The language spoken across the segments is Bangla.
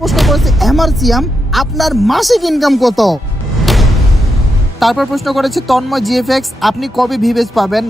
প্রশ্ন করেছে এমারসিয়াম আপনার মাসিক ইনকাম কত? তারপর প্রশ্ন করেছে, তন্ময় জিএফএক্স, আপনি কবে ভিভেজ পাবেন?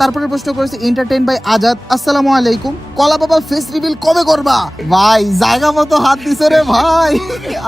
তারপরে প্রশ্ন করেছে এন্টারটেইন বাই আজাদ আসসালামু আলাইকুম, কলা বাবা ফেস রিভিল কবে করবা? ভাই, জায়গা মতো হাত দিছো রে ভাই।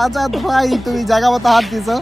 আজাদ ভাই, তুমি জায়গা মতো হাত দিছো।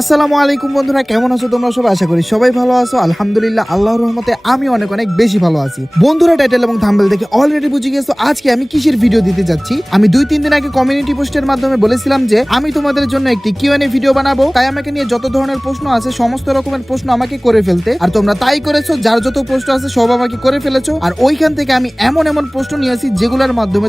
আসসালামু আলাইকুম বন্ধুরা, কেমন আছো তোমরা সবাই? আশা করি সবাই ভালো আছো। আলহামদুলিল্লাহ, আল্লাহর রহমতে আমি অনেক অনেক বেশি ভালো আছি। বন্ধুরা টাইটেল এবং থাম্বেল দেখে অলরেডি বুঝে গেছো, আজকে আমি কিসের ভিডিও দিতে যাচ্ছি? আমি দুই তিন দিন আগে কমিউনিটি পোস্টের মাধ্যমে বলেছিলাম যে, আমি তোমাদের জন্য একটি কিউএনএ ভিডিও বানাবো। তাই আমাকে নিয়ে যত ধরনের প্রশ্ন আছে, সমস্ত রকমের প্রশ্ন আমাকে করে ফেলতে। আর তোমরা তাই করেছ, যার যত প্রশ্ন আছে, সব আমাকে করে ফেলেছো। আর ওইখান থেকে আমি এমন এমন প্রশ্ন নিয়েছি যেগুলোর মাধ্যমে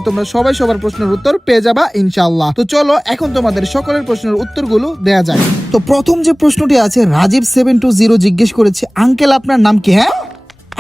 তোমরা সবাই সবার প্রশ্নের উত্তর পেয়ে যাবা, ইনশাআল্লাহ। তো চলো, এখন তোমাদের সকলের প্রশ্নের উত্তরগুলো দেয়া যায় তো প্রথম যে প্রশ্নটি আছে রাজীব সেভেন টু জিরো জিজ্ঞেস করেছে আঙ্কেল আপনার নাম কি? হ্যাঁ?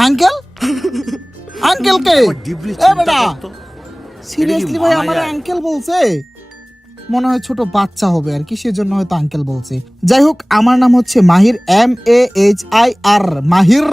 আঙ্কেল? আঙ্কেল কে? সিরিয়াসলি ভাই আমার আঙ্কেল বলছে? মনে হয় ছোট বাচ্চা হবে আর কি সেজন্য হয়তো আঙ্কেল বলছে। যাই হোক আমার নাম হচ্ছে Mahir M A H I R Mahir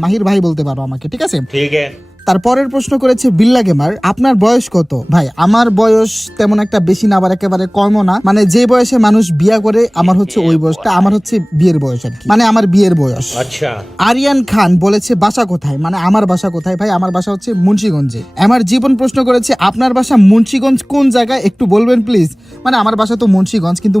Mahir ভাই বলতে পারো আমাকে ঠিক আছে? ঠিক আছে। তারপরের প্রশ্ন করেছে বিল্লা গেমার আপনার বয়স কত? ভাই আমার বয়স তেমন একটা বেশি না আবার একেবারে কমও না। মানে যে বয়সে মানুষ বিয়া করে আমার হচ্ছে ওই বয়সটা আমার হচ্ছে বিয়ের বয়স আর কি। মানে আমার বিয়ের বয়স। আচ্ছা। আরিয়ান খান বলেছে বাসা কোথায়? মানে আমার বাসা কোথায়? ভাই আমার বাসা হচ্ছে মুন্সিগঞ্জে। আমার জীবন প্রশ্ন করেছে আপনার বাসা মুন্সিগঞ্জ কোন জায়গায়? একটু বলবেন প্লিজ মানে আমার বাসা তো মুন্সিগঞ্জ কিন্তু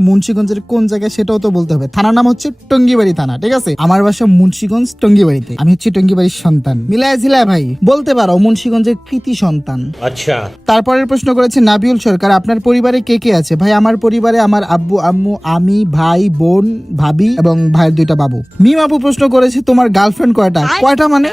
মুন্সিগঞ্জের কোন জায়গায় সেটাও তো বলতে হবে। থানার নাম হচ্ছে টঙ্গিবাড়ি থানা ঠিক আছে? আমার বাসা মুন্সিগঞ্জ টঙ্গিবাড়িতে। আমি হচ্ছে টঙ্গিবাড়ির সন্তান। মিলায় ঝিলায় ভাই বলতে দাঁড়াও মুন্সীগঞ্জের কৃতি সন্তান। আচ্ছা। তারপরের প্রশ্ন করেছে নাবিউল সরকার আপনার পরিবারে কে কে আছে? ভাই আমার পরিবারে আমার আব্বু আম্মু আমি ভাই বোন ভাবি এবং ভাইয়ের দুইটা বাবু। মিম আবু প্রশ্ন করেছে তোমার গার্লফ্রেন্ড কয়টা? কয়টা মানে?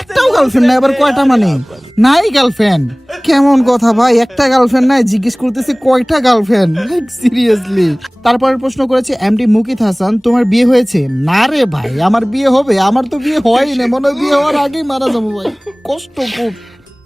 একটাও গার্লফ্রেন্ড নাই আবার কয়টা মানে? নাই গার্লফ্রেন্ড কেমন কথা ভাই একটা গার্লফ্রেন্ড নাই জিজ্ঞেস করতেছে কয়টা গার্লফ্রেন্ড সিরিয়াসলি তারপরে প্রশ্ন করেছে এমডি মুকিত হাসান তোমার বিয়ে হয়েছে? না রে ভাই আমার বিয়ে হবে আমার তো বিয়ে হয়নি মনে বিয়ে হওয়ার আগেই মারা যাব ভাই। কষ্ট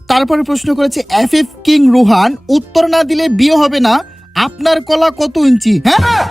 তারপরে প্রশ্ন করেছে এফ এফ কিং রুহান, উত্তর না দিলে বিয়ে হবে না? আপনার কলা কত ইঞ্চি? হ্যাঁ?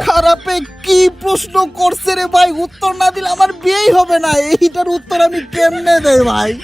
খারাপে কি প্রশ্ন করছে রে ভাই? উত্তর না দিলে আমার বিয়েই হবে না। এইটার উত্তর আমি কেমনে দেই ভাই?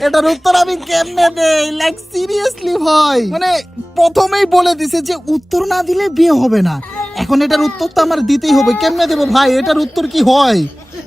এটার উত্তর আমি কেমনে দেই? লাইক সিরিয়াসলি ভাই। মানে প্রথমেই বলে দিছে যে, উত্তর না দিলে বিয়ে হবে না। এখন এটার উত্তর তো আমার দিতেই হবে। কেমনে দেবো ভাই? এটার উত্তর কি হয়?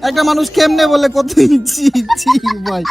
একটা মানুষ কেমনে বলে কত ভাই?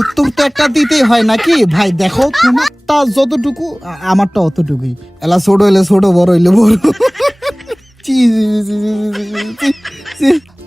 উত্তর তো একটা দিতেই হয় নাকি? ভাই, দেখো, তোমারটা যতটুকু আমারটা অতটুকুই। এলা ছোট হইলে ছোট, বড় হইলে বড়।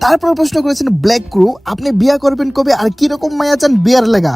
তারপর প্রশ্ন করেছেন, ব্ল্যাক ক্রু, আপনি বিয়া করবেন কবে? আর কি রকম মায়া চান বিয়ার লেগা?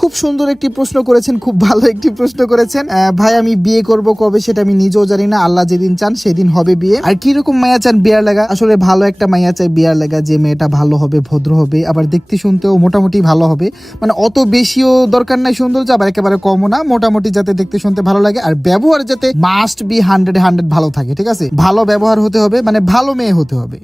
খুব সুন্দর একটি প্রশ্ন করেছেন, খুব ভালো একটি প্রশ্ন করেছেন। ভাই, আমি বিয়ে করব কবে সেটা আমি নিজেও জানি না, আল্লাহ যেদিন চান সেদিন হবে বিয়ে। আর কি রকম মায়া চান বিয়ার লাগা? আসলে ভালো একটা মায়া চাই বিয়ার লাগা, যে মেয়েটা ভালো হবে, ভদ্র হবে, আবার দেখতে শুনতেও মোটামুটি ভালো হবে। মানে অত বেশিও দরকার নাই সৌন্দর্য, আবার একেবারে কমও না, মোটামুটি যাতে দেখতে শুনতে ভালো লাগে, আর ব্যবহার যাতে মাস্ট বি হান্ড্রেড হান্ড্রেড ভালো থাকে, ঠিক আছে? ভালো ব্যবহার হতে হবে মানে ভালো মেয়ে হতে হবে,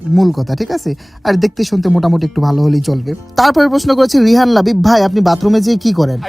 মূল কথা, ঠিক আছে? আর দেখতে শুনতে মোটামুটি একটু ভালো হলেই চলবে। তারপরে প্রশ্ন করেছে রিহান লাবিব, ভাই, আপনি বাথরুমে যেয়ে কি করেন?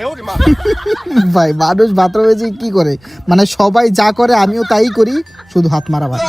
ভাই মানুষ বাথরুমে যেয়ে কি করে? মানে সবাই যা করে আমিও তাই করি শুধু হাত মারা বাদ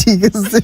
ঠিক আছে।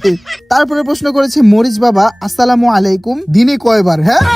তারপরে প্রশ্ন করেছে মরিচ বাবা আসসালামু আলাইকুম দিনে কয়বার হ্যাঁ?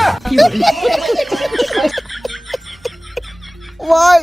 ভাই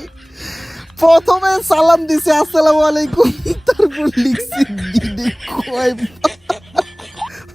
প্রথমে সালাম দিছে আসসালামু আলাইকুম তারপর লিখছি দিনে কয়বার?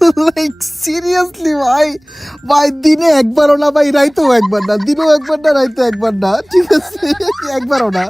লাইক সিরিয়াসলি ভাই? ভাই, দিনে একবারও না, ভাই, রাইতেও একবার না, দিনেও একবার না রাইতে একবার না, ঠিক আছে? একবারও না।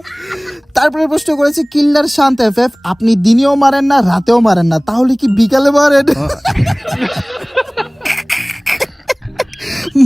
তারপরে প্রশ্ন করেছে, কিল্লার শান্ত এফ এফ, আপনি দিনেও মারেন না, রাতেও মারেন না, তাহলে কি বিকালে মারেন?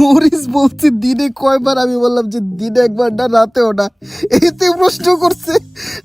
মরিস বলছে, দিনে কয়বার আমি বললাম যে দিনে একবার না, রাতেও না। এতে প্রশ্ন করছে,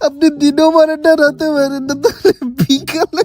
আপনি দিনেও মারেন না রাতে মারেন না, তাহলে বিকালে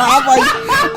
না ভাই,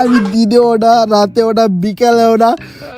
আমি দিনেও না, রাতেও না, বিকালেও না,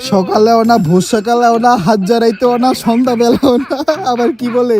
সকালেও না ভোর সকালেও না, হাত জড়াইতেও না, সন্ধ্যাবেলাও না। আবার কি বলে,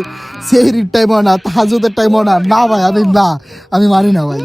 সেহরির টাইমও না, তাহাজুদের টাইমও না। না ভাই, আমি না, আমি মানি না ভাই।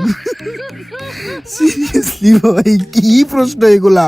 সিরিয়াসলি ভাই, কি প্রশ্ন এগুলা?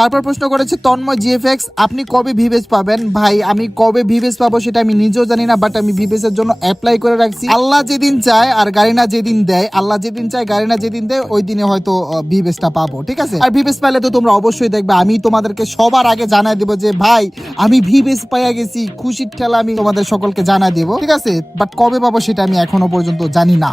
তারপর প্রশ্ন করেছে, তন্ময় জিএফএক্স আপনি কবে ভিভেস পাবেন? ভাই, আমি কবে ভিভেস পাবো সেটা আমি নিজেও জানি না বাট আমি ভিভেস এর জন্য অ্যাপ্লাই করে রাখছি। আল্লাহ যেদিন চায় আর গাড়িনা যেদিন দেয়, আল্লাহ যেদিন চায়, গাড়িনা যেদিন দেয়, ওই দিনে হয়তো ভিভেসটা পাবো, ঠিক আছে? আর ভিভেস পাইলে তো তোমরা অবশ্যই দেখবে, আমি তোমাদেরকে সবার আগে জানাই দেবো যে, ভাই, আমি ভিভেস পাইয়া গেছি, খুশির ঠেলা আমি তোমাদের সকলকে জানাই দেবো, ঠিক আছে? বাট কবে পাবো সেটা আমি এখনও পর্যন্ত জানি না।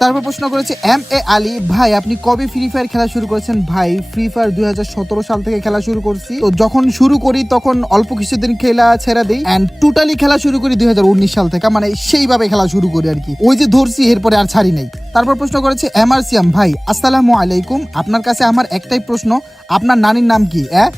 তারপর প্রশ্ন করেছে, এম এ আলী, ভাই, আপনি কবে ফ্রি ফায়ার খেলা শুরু করেছেন? ভাই ফ্রি ফায়ার দুই হাজার সতেরো সাল থেকে খেলা শুরু করছি। তো যখন শুরু করি, তখন অল্প কিছুদিন খেলা ছেড়ে দিই। অ্যান্ড টোটালি খেলা শুরু করি দুই সাল থেকে। মানে সেইভাবে খেলা শুরু করি আর কি। ওই যে ধরছি, এরপরে আর ছাড়ি নাই। তারপর প্রশ্ন করেছে এমআরসিয়াম ভাই, আসসালামু আলাইকুম। আপনার কাছে আমার একটাই প্রশ্ন, আপনার নানির নাম কি? হ্যাঁ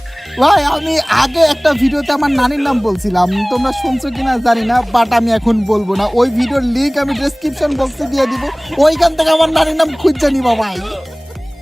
ভাই, আমি আগে একটা ভিডিওতে আমার নানির নাম বলছিলাম। তোমরা শুনছো কিনা জানি না বাট আমি এখন বলব না। ওই ভিডিওর লিংক আমি ডেসক্রিপশন বক্সে দিয়ে দিব। ওইখান থেকে আমার নানির নাম খুঁজছে নিবা, ভাই।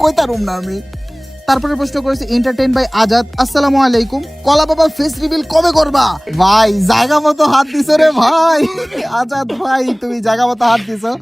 কইতা রুম না আমি। তারপরে প্রশ্ন করেছে এন্টারটেইন বাই আজাদ আসসালামু আলাইকুম। কলা বাবা ফেস রিভিল কবে করবা? ভাই, জায়গা মতো হাত দিছো রে ভাই। আজাদ ভাই, তুমি জায়গা মতো হাত দিছো।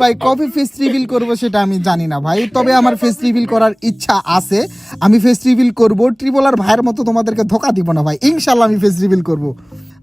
ভাই, কবে ফেস রিভিল করব সেটা আমি জানি না ভাই। তবে আমার ফেস রিভিল করার ইচ্ছা আছে। আমি ফেস রিভিল করব ট্রিপলার ভাইয়ের মতো তোমাদেরকে ধোকা দিব না ভাই। ইনশাল্লাহ আমি ফেস রিভিল করব।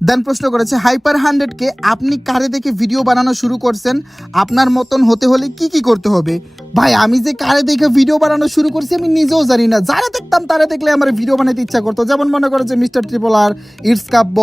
দেন প্রশ্ন করেছে হাইপার হান্ড্রেড কে আপনি কারে দেখে ভিডিও বানানো শুরু করছেন? আপনার মতন হতে হলে কি কি করতে হবে? ভাই, আমি যে কারে দেখে ভিডিও বানানো শুরু করছি, আমি নিজেও জানি না। যারা দেখতাম তারা দেখলে আমার ভিডিও বানাতে ইচ্ছা করতো। যেমন মনে করো যে মিস্টার ট্রিপলার ইটস কাব্য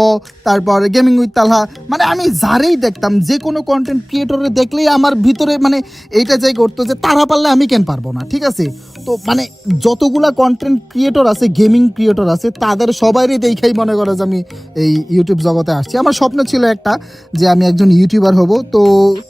তারপর গেমিং উইথ তালহা মানে আমি যারেই দেখতাম, যে কোনো কন্টেন্ট ক্রিয়েটরে দেখলেই আমার ভিতরে মানে এইটা যাই করতো যে তারা পারলে আমি কেন পারব না, ঠিক আছে? তো মানে যতগুলা কন্টেন্ট ক্রিয়েটর আছে গেমিং ক্রিয়েটর আছে, তাদের সবারই দেখেই মনে করো যে আমি এই ইউটিউব জগতে আসছি। আমার স্বপ্ন ছিল একটা, যে আমি একজন ইউটিউবার হব। তো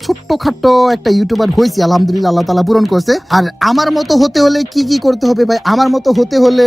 ছোট্ট খাট্ট একটা ইউটিউবার হয়েছি, আলহামদুলিল্লাহ, আল্লাহ তালা পূরণ করছে। আর আমার মতো হতে হলে কি কি করতে হবে ভাই? আমার মতো হতে হলে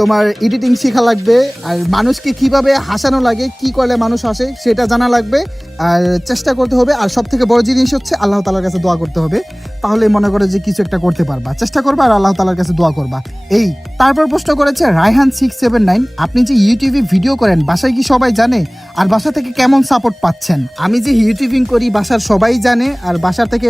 তোমার এডিটিং শেখা লাগবে। আর মানুষকে কীভাবে হাসানো লাগে, কি করলে মানুষ হাসে সেটা জানা লাগবে। আর চেষ্টা করতে হবে। আর সব থেকে বড় জিনিস হচ্ছে আল্লাহ তালার কাছে দোয়া করতে হবে। তাহলে মনে করে যে কিছু একটা করতে পারবা। চেষ্টা করবা আর আল্লাহ তালার কাছে দোয়া করবা। এই, তারপর প্রশ্ন করেছে রায়হান সিক্স সেভেন নাইন আপনি যে ইউটিউবে ভিডিও করেন, বাসায় কি সবাই জানে? আর বাসা থেকে কেমন সাপোর্ট পাচ্ছেন? আমি যে ইউটিউবিং করি, বাসার সবাই জানে, আর বাসা থেকে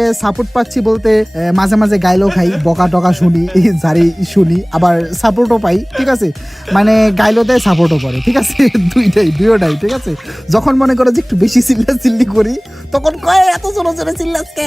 সাপোর্ট পাচ্ছি বলতে মাঝে মাঝে গাইলো খাই, বকা টকা শুনি জারি শুনি, আবার সাপোর্টও পাই, ঠিক আছে? মানে গাইলো দেয় সাপোর্টও করে, ঠিক আছে? দুইটাই দুইটাই, ঠিক আছে? যখন মনে করো যে একটু বেশি চিল্লা চিল্লি করি, তখন কয়, এত জোরে জোরে চিল্লাচ্ছে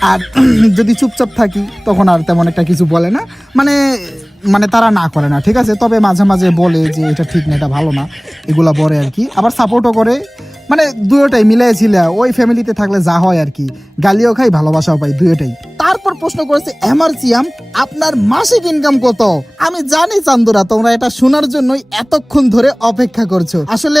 আর যদি চুপচাপ থাকি, তখন আর তেমন একটা কিছু বলে না। মানে মানে তারা না করে না, ঠিক আছে? তবে মাঝে মাঝে বলে যে, এটা ঠিক না, এটা ভালো না। এগুলো বলে আর কি। আবার সাপোর্টও করে। মানে দুয়োটাই মিলাইছিল। ওই ফ্যামিলিতে থাকলে যা হয় আর কি। গালিও খাই, ভালোবাসাও পাই দুয়োটাই তারপর প্রশ্ন করেছে এমার্সিয়াম আপনার মাসিক ইনকাম কত? আমি জানি চান্দুরা, তোমরা এটা শোনার জন্যই এতক্ষণ ধরে অপেক্ষা করছ। আসলে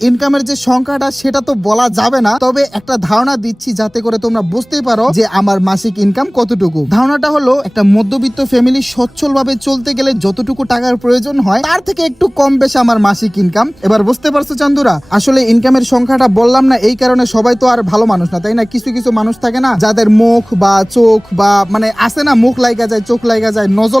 ইনকামের যে সংখ্যাটা, সেটা তো বলা যাবে না, তবে একটা ধারণা দিচ্ছি যাতে করে তোমরা বুঝতে পারো যে আমার মাসিক ইনকাম কতটুকু। ধারণাটা হলো, একটা মধ্যবিত্ত ফ্যামিলি সচ্ছল ভাবে চলতে গেলে যতটুকু টাকার প্রয়োজন হয়, তার থেকে একটু কম বেশি আমার মাসিক ইনকাম এবার বুঝতে পারছ চান্দুরা? আসলে ইনকামের সংখ্যাটা বললাম না, এই কারণে সবাই তো আর ভালো মানুষ না, তাই না? কিছু কিছু মানুষ থাকে না, যাদের মুখ বা চোখ বা মানে আসে না, মুখ লাইগা যায়, চোখ লাইগা যায়, নজর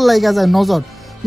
লাইগা যায়, নজর।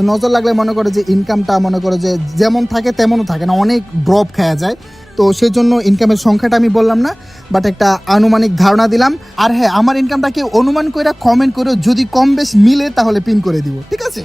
নজর লাগলে মনে করে যে ইনকামটা মনে করে যে যেমন থাকে তেমনও থাকে না, অনেক ড্রপ খাওয়া যায়। তো সেই জন্য ইনকামের সংখ্যাটা আমি বললাম না বাট একটা আনুমানিক ধারণা দিলাম। আর হ্যাঁ আমার ইনকামটাকে অনুমান করে কমেন্ট করে যদি কম বেশ মিলে তাহলে পিন করে দিব ঠিক আছে?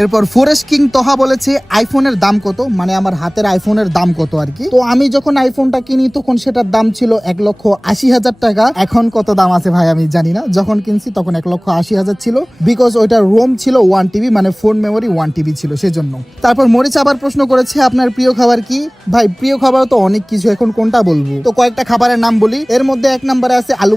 এরপর ফরেস্ট কিং তহা বলেছে আইফোনের দাম কত? মানে আমার হাতের আইফোনের দাম কত আর কি? তো আমি যখন আইফোনটা কিনি তখন সেটার দাম ছিল এক লক্ষ আশি হাজার টাকা। এখন কত দাম আছে ভাই আমি জানি না। যখন কিনছি তখন এক লক্ষ আশি হাজার ছিল। বিকজ ওইটার রোম ছিল ওয়ান টিভি মানে ফোন মেমোরি ওয়ান টিভি ছিল সেজন্য। তারপর মরিচ আবার প্রশ্ন করেছে আপনার প্রিয় খাবার কি? ভাই প্রিয় খাবার তো অনেক কিছু এখন কোনটা বলব? তো কয়েকটা খাবারের নাম বলি। এর মধ্যে এক নম্বরে আছে আলু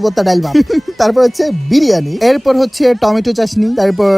ভর্তা ডাল ভাত। তারপর হচ্ছে বিরিয়ানি। এরপর হচ্ছে টমেটো চাটনি তারপর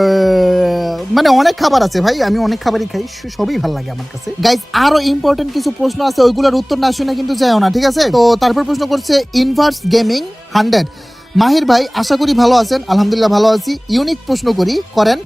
মানে অনেক খাবার আছে ভাই, আমি অনেক খাবারই খাই সবই ভালো লাগে আমার কাছে। গাইজ আরও ইম্পর্টেন্ট কিছু প্রশ্ন আছে, ওইগুলোর উত্তর না শুনে কিন্তু যাও না, ঠিক আছে? তো তারপর প্রশ্ন করছে ইনভার্স গেমিং হান্ড্রেড মাহির ভাই, আশা করি ভালো আছেন, আলহামদুলিল্লাহ ভালো আছি। ইউনিক প্রশ্ন করি, করেন,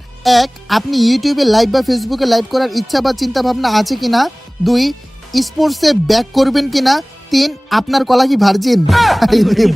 এক, আপনি ইউটিউবে লাইভ বা ফেসবুকে লাইভ করার ইচ্ছা বা চিন্তা ভাবনা আছে কিনা? দুই স্পোর্টসে ব্যাক করবেন কিনা তিন আপনার কলা কি ভার্জিন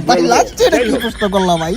ভাই লাস্টে এটা কি প্রশ্ন করলাম ভাই।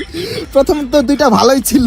প্রথম তো দুইটা ভালোই ছিল।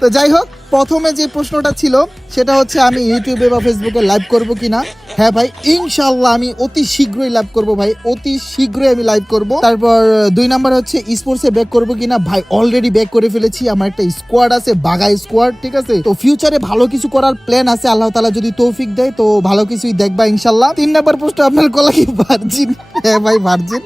তো যাই হোক প্রথমে যে প্রশ্নটা ছিল, সেটা হচ্ছে আমি ইউটিউবে বা ফেসবুকে লাইভ করব কিনা? হ্যাঁ ভাই ইনশাল্লাহ আমি অতি শীঘ্রই লাইভ করব ভাই, অতি শীঘ্রই আমি লাইভ করব। তারপর দুই নাম্বার হচ্ছে স্পোর্টসে ব্যাক করব কিনা? ভাই অলরেডি ব্যাক করে ফেলেছি, আমার একটা স্কোয়াড আছে বাগা স্কোয়াড ঠিক আছে? তো ফিউচারে ভালো কিছু করার প্ল্যান আছে, আল্লাহ তালা যদি তৌফিক দেয়, তো ভালো কিছুই দেখবা ইনশাল্লাহ তিন নাম্বার প্রশ্ন আপনার কলা কি ভার্জিন হ্যাঁ ভাই ভার্জিন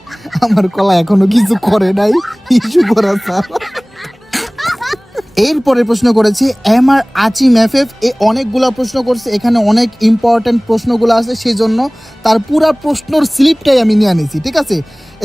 আমার কলা এখনও কিছু করে নাই। ইস্যু করা স্যার এরপরে প্রশ্ন করেছি, এম আর আচিম এফ এফ এ অনেকগুলো প্রশ্ন করছে, এখানে অনেক ইম্পর্টেন্ট প্রশ্নগুলো আছে সেই জন্য তার পুরা প্রশ্নর স্লিপটাই আমি নিয়ে নিয়েছি, ঠিক আছে?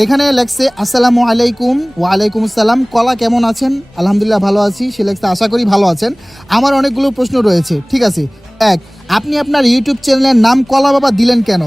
এখানে লেখছে, আসসালামু আলাইকুম, ওয়ালাইকুম আসসালাম, কলা কেমন আছেন? আলহামদুলিল্লাহ ভালো আছি, সে লেখছে, আশা করি ভালো আছেন। আমার অনেকগুলো প্রশ্ন রয়েছে, ঠিক আছে? এক, আপনি আপনার ইউটিউব চ্যানেলের নাম কলা বাবা দিলেন কেন?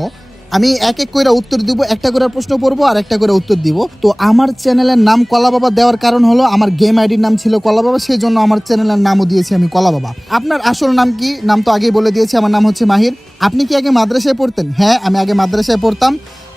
আমি এক এক করে উত্তর দিব, একটা করে প্রশ্ন পড়ব আর একটা করে উত্তর দিব। তো আমার চ্যানেলের নাম কলা বাবা দেওয়ার কারণ হলো আমার গেম আইডির নাম ছিল কলা বাবা সেই জন্য আমার চ্যানেলের নামও দিয়েছি আমি কলা বাবা আপনার আসল নাম কি? নাম তো আগেই বলে দিয়েছি, আমার নাম হচ্ছে মাহির। আপনি কি আগে মাদ্রাসায় পড়তেন? হ্যাঁ আমি আগে মাদ্রাসায় পড়তাম।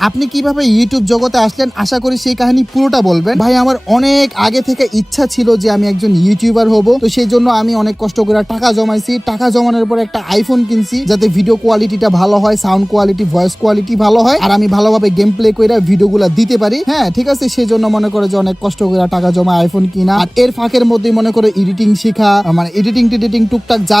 আপনি কীভাবে ইউটিউব জগতে আসলেন? আশা করি সেই কাহিনী পুরোটা বলবেন। ভাই, আমার অনেক আগে থেকে ইচ্ছা ছিল যে আমি একজন ইউটিউবার হব। তো সেই জন্য আমি অনেক কষ্ট করে টাকা জমাইছি। টাকা জমানোর পর একটা আইফোন কিনছি, যাতে ভিডিও কোয়ালিটিটা ভালো হয় সাউন্ড কোয়ালিটি ভয়েস কোয়ালিটি ভালো হয়, আর আমি ভালোভাবে গেম প্লে করে ভিডিওগুলো দিতে পারি। হ্যাঁ ঠিক আছে? সেই জন্য মনে করে যে অনেক কষ্ট করে টাকা জমা আইফোন কিনা। আর এর ফাঁকের মধ্যে মনে করে এডিটিং শেখা মানে এডিটিং টেডিটিং টুকটাক যা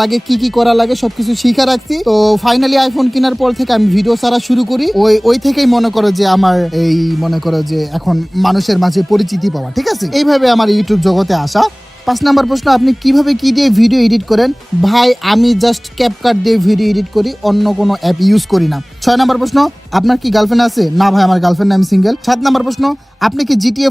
লাগে, কি কি করা লাগে, সবকিছু শিখা রাখছি। তো ফাইনালি আইফোন কেনার পর থেকে আমি ভিডিও ছাড়া শুরু করি। ওই ওই থেকেই মনে করো যে আমার এই মনে করো যে এখন মানুষের মাঝে পরিচিতি পাওয়া, ঠিক আছে? এইভাবে আমার ইউটিউব জগতে আসা। পাঁচ নাম্বার প্রশ্ন, আপনি কীভাবে কি দিয়ে ভিডিও এডিট করেন? ভাই, আমি জাস্ট ক্যাপকাট দিয়ে ভিডিও এডিট করি, অন্য কোনো অ্যাপ ইউজ করি না। ছয় নাম্বার প্রশ্ন, আপনার কি গার্লফ্রেন্ড আছে? না ভাই, আমার গার্লফ্রেন্ড আমি সিঙ্গেল সাত নাম্বার প্রশ্ন, আপনি কি জিটিএ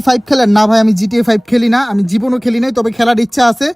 ফাইভ খেলেন? না ভাই, আমি জিটিএ ফাইভ খেলি না, আমি জীবনও খেলি নাই, তবে খেলার ইচ্ছা আছে।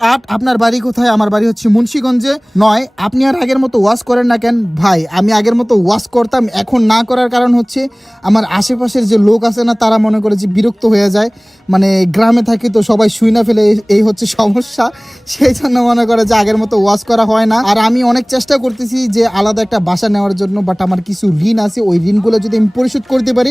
আট আপনার বাড়ি কোথায়? আমার বাড়ি হচ্ছে মুন্সিগঞ্জে। নয়, আপনি আর আগের মতো ওয়াশ করেন না কেন? ভাই, আমি আগের মতো ওয়াশ করতাম, এখন না করার কারণ হচ্ছে আমার আশেপাশের যে লোক আছে না, তারা মনে করে যে বিরক্ত হয়ে যায়। মানে গ্রামে থাকি তো সবাই শুই না ফেলে এই- হচ্ছে সমস্যা। সেই জন্য মনে করে যে আগের মতো ওয়াশ করা হয় না। আর আমি অনেক চেষ্টা করতেছি যে আলাদা একটা বাসা নেওয়ার জন্য বাট আমার কিছু ঋণ আছে। ওই ঋণগুলো যদি আমি পরিশোধ করতে পারি,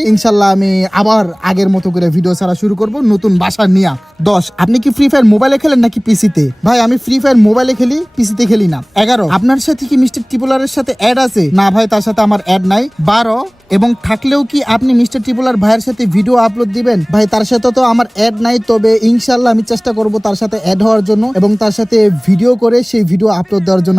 ইনশাল্লাহ আমি আবার আগের মতো করে ভিডিও ছাড়া শুরু করব, নতুন বাসা নিয়ে। দশ, আপনি কি ফ্রি ফায়ার মোবাইলে খেলেন নাকি পিসিতে ভাই, আমি ফ্রি ফায়ার মোবাইলে খেলি পিসিতে খেলি না। এগারো। আপনার সাথে কি মিস্টার টিপুলারের সাথে অ্যাড আছে? না ভাই, তার সাথে আমার অ্যাড নাই। বারো। এবং থাকলেও কি আপনি মিস্টার টিপুলার ভাইয়ের সাথে ভিডিও আপলোড দিবেন? ভাই, তার সাথে তো আমার অ্যাড নাই, তবে ইনশাল্লাহ আমি চেষ্টা করব তার সাথে অ্যাড হওয়ার জন্য এবং তার সাথে ভিডিও করে সেই ভিডিও আপলোড দেওয়ার জন্য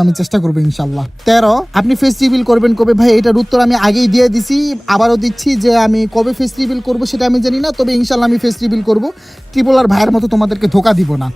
আমি চেষ্টা করব ইনশাল্লাহ তেরো। আপনি ফেস রিভিল করবেন কবে? ভাই, এটার উত্তর আমি আগেই দিয়ে দিছি, আবারও দিচ্ছি যে আমি কবে ফেস রিভিল করব সেটা আমি জানি না, তবে ইনশাল্লাহ আমি ফেস রিভিল করব। ত্রিপোলার ভাইয়ের মতো তোমাদেরকে ধোকা দিব না।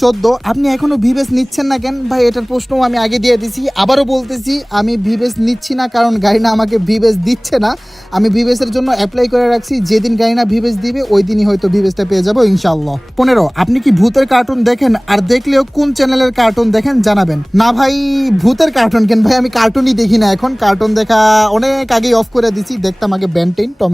চোদ্দ। আপনি এখনও ভিভেস নিচ্ছেন না কেন? ভাই, এটার প্রশ্নও আমি আগে দিয়ে দিছি, আবারও বলতেছি, আমি ভিভেস নিচ্ছি না, কারণ গাড়ি না আমাকে ভিভেস দিচ্ছে না। আমি ভিভেসের জন্য অ্যাপ্লাই করে রাখছি, যেদিন গাড়ি না ভিভেস দিবে, ওই দিনই হয়তো ভিভেসটা পেয়ে যাব ইনশাল্লাহ পনেরো, আপনি কি ভূতের কার্টুন দেখেন? আর দেখলেও কোন চ্যানেলের কার্টুন দেখেন, জানাবেন। না ভাই, ভূতের কার্টুন কেন? ভাই, আমি কার্টুনই দেখি না এখন। কার্টুন দেখা অনেক আগেই অফ করে দিছি, দেখতাম আগে ব্যান্টেন টম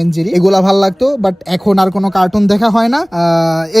এন্ড জেরি এগুলা ভালো লাগতো বাট এখন আর কোনো কার্টুন দেখা হয় না।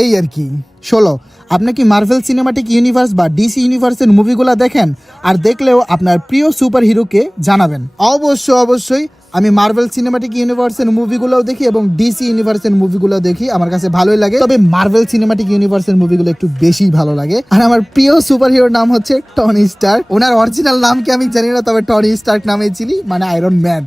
এই আর কি। ষোলো, আপনি কি মার্ভেল সিনেমাটিক ইউনিভার্স বা ডিসি ইউনিভার্সের মুভিগুলো দেখেন? আর দেখলেও আপনার প্রিয় সুপার হিরোকে জানাবেন। অবশ্যই অবশ্যই, আমি মার্ভেল সিনেমাটিক ইউনিভার্সের মুভিগুলোও দেখি এবং ডিসি ইউনিভার্সের মুভিগুলো দেখি, আমার কাছে ভালোই লাগে। তবে মার্ভেল সিনেমাটিক ইউনিভার্সের মুভিগুলো একটু বেশি ভালো লাগে। আর আমার প্রিয় সুপার হিরোর নাম হচ্ছে টনি স্টার ওনার অরিজিনাল নাম কি আমি জানি না, তবে টনি স্টার নামে চিনি মানে আয়রন ম্যান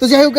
তো যাই হোক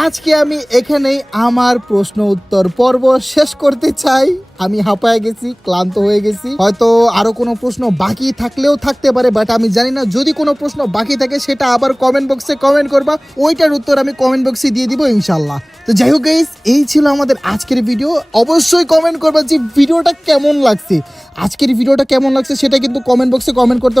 আজকে আমি এখানেই আমার প্রশ্ন উত্তর পর্ব শেষ করতে চাই। আমি হাঁপায় গেছি, ক্লান্ত হয়ে গেছি। হয়তো আরও কোনো প্রশ্ন বাকি থাকলেও থাকতে পারে বাট আমি জানি না, যদি কোনো প্রশ্ন বাকি থাকে সেটা আবার কমেন্ট বক্সে কমেন্ট করবা। ওইটার উত্তর আমি কমেন্ট বক্সে দিয়ে দিব ইনশাল্লাহ তো যাই হোক গাইস এই ছিল আমাদের আজকের ভিডিও অবশ্যই কমেন্ট করবা যে ভিডিওটা কেমন লাগছে। আজকের ভিডিওটা কেমন লাগছে সেটা কিন্তু কমেন্ট বক্সে কমেন্ট করতে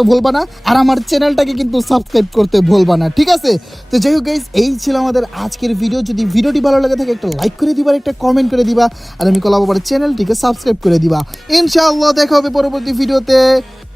ভুলবা না, আর আমার চ্যানেলটাকে কিন্তু সাবস্ক্রাইব করতে ভুলবা না, ঠিক আছে? তো যাই হোক গাইস এই ছিল আমাদের আজকের ভিডিও যদি ভিডিওটি ভালো লাগে থাকে, একটা লাইক করে দিবা একটা কমেন্ট করে দিবা, আর আমি কলাব চ্যানেলটিকে সাবস্ক্রাইব করে দিবা। ইনশাআল্লাহ দেখা হবে পরবর্তী ভিডিওতে।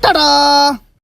টাটা!